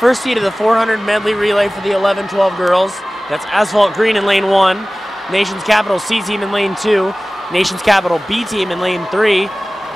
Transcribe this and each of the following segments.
First heat of the 400 medley relay for the 11-12 girls. That's Asphalt Green in lane one. Nation's Capital C team in lane two. Nation's Capital B team in lane three.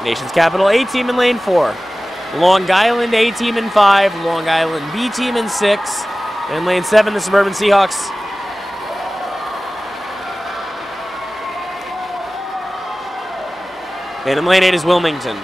Nation's Capital A team in lane four. Long Island A team in five. Long Island B team in six. And lane seven, the Suburban Seahawks. And in lane eight is Wilmington.